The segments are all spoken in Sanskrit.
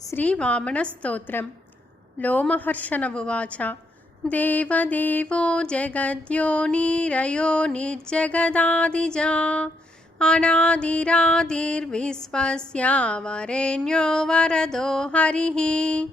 श्रीवामनस्तोत्रं। लोमहर्षण उवाच देवदेवो जगद्यो नीरयो निर्जगदादिजा। अनादिरादिर्विश्वस्य वरेण्यो वरदो हरिः।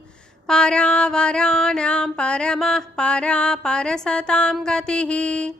परावराणां परमः परा परसतां गतिः।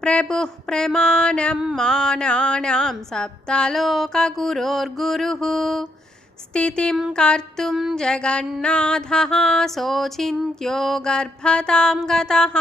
प्रभुः प्रमाणं मानानां सप्तलोकगुरोर्गुरुः स्थितिं कर्तुं जगन्नाथः सोचिन्त्यो गर्भतां गतः।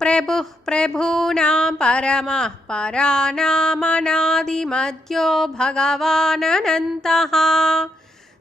प्रभुः प्रभूनां परमः परानामनादिमद्यो भगवाननन्तः।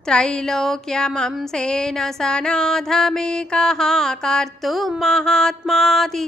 त्रैलोक्यमंसेन सनाथमेकः कर्तुं महात्माति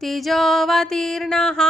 तिजोऽवतीर्णः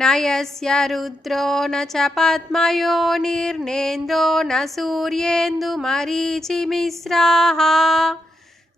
न यस्य रुद्रो न च पद्मयो निर्नेन्द्रो न सूर्येन्दुमरीचिमिश्राः।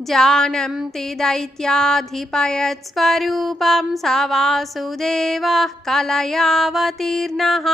जानन्ति दैत्याधिपयत्स्वरूपं स वासुदेवः कलयावतीर्णः।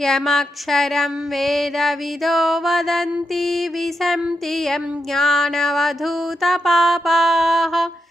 यमक्षरं वेदविदो वदन्ति विसन्ति यं ज्ञानवधूतपापाः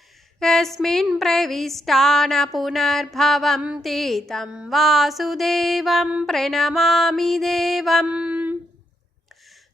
यस्मिन् प्रविष्टा न पुनर्भवन्ति तं वासुदेवं प्रणमामि देवम्।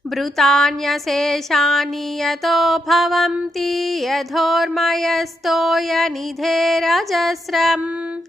भृतान्यशेषानि यतो भवन्ति यथोर्मयस्तोयनिधेरजस्रम्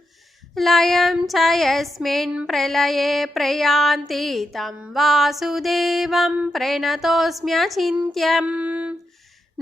लयं च यस्मिन् प्रलये प्रयान्ति तं वासुदेवं प्रणतोऽस्म्यचिन्त्यम्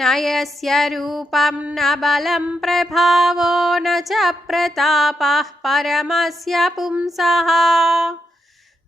न यस्य रूपं न बलं प्रभावो न च प्रतापः परमस्य पुंसः।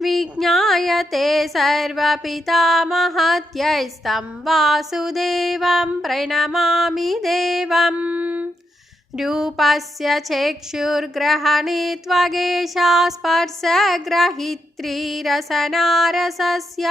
विज्ञायते सर्वपितामहत्यस्तं वासुदेवं प्रणमामि देवम् रूपस्य चक्षुर्ग्रहणे त्वगेशा स्पर्शग्रहित्रीरसनारसस्य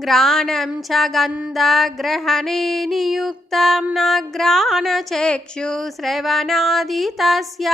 ग्राणं च गन्धग्रहणे नियुक्तं न ग्राणचक्षुश्रवणादितस्य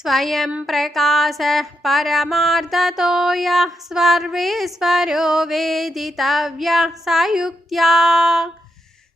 स्वयं प्रकाशः परमार्थतो यः सर्वेश्वरो वेदितव्यः स युक्त्या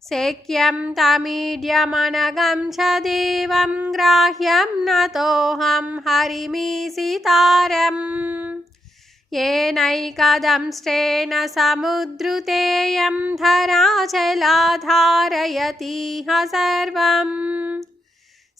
शक्यं तमीड्यमनगं च देवं ग्राह्यं नतोऽहं हरिमीसितारम् येनैकदंष्टेन समुद्धृतेयं धराचलाधारयतीह सर्वम्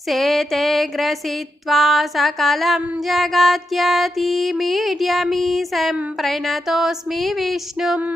शेते ग्रसित्वा सकलं जगत्यतिमीड्यमीशं प्रणतोऽस्मि विष्णुम्।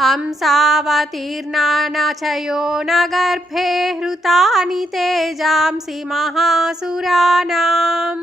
हंसावतीर्णा न च यो न गर्भे हृतानि तेजांसि महासुराणाम्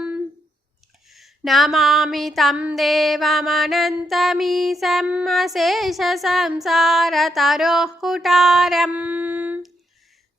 नमामि तं देवमनन्तमीशम् अशेषसंसारतरोः कुटारम्।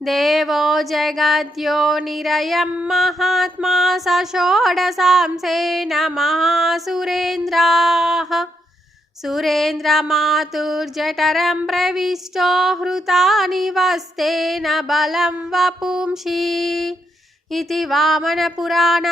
देवो जगद्यो निरयं महात्मा स षोडशांसेन महासुरेन्द्राः। सुरेन्द्रमातुर्जठरं प्रविष्टो हृतानि वस्तेन बलं वपुंषि इति वामनपुराणान्तर्गता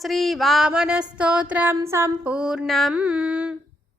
श्रीवामनस्तोत्रं सम्पूर्णम्